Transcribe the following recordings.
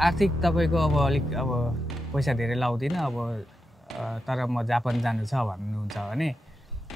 आर्थिक तपाईँको अब अलिक अब पैसा धेरै लाउँदिनँ अब तर म जापान जानु छ भन्नुहुन्छ भने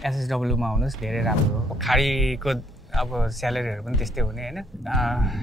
एसएसडब्लुमा आउनुहोस् धेरै राम्रो हो। खाडीको अब स्यालेरीहरू पनि त्यस्तै हुने होइन?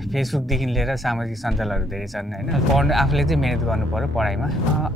फेसबुकदेखि लिएर सामाजिक सञ्जालहरू धेरै छन् होइन? पढ्नु आफूले चाहिँ मिहिनेत पऱ्यो पढाइमा।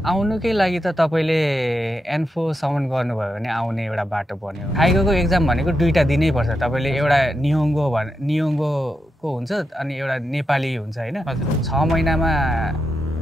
आउनुकै लागि त तपाईँले एन्फोसम्म गर्नुभयो भने आउने एउटा बाटो बन्यो। आइगोको एक्जाम भनेको दुईवटा दिनै पर्छ। तपाईँले एउटा नियोङ्गो भन् नियोङ्गोको हुन्छ अनि एउटा नेपाली हुन्छ होइन। छ महिनामा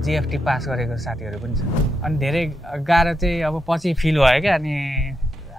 जिएफटी पास गरेको साथीहरू पनि छ अनि धेरै गाह्रो चाहिँ अब पछि फिल भयो क्या अनि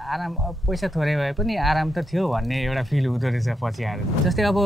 आराम पैसा थोरै भए पनि आराम त थियो भन्ने एउटा फिल हुँदो रहेछ पछि आएर। जस्तै अब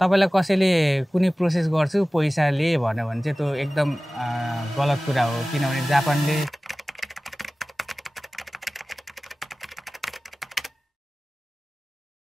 तपाईँलाई कसैले कुनै प्रोसेस गर्छु पैसाले भन्यो भने चाहिँ त्यो एकदम गलत कुरा हो। किनभने जापानले